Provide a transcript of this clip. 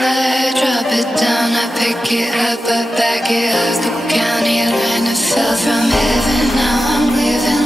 I drop it down, I pick it up, I back it up. The county line, I fell from heaven, now I'm living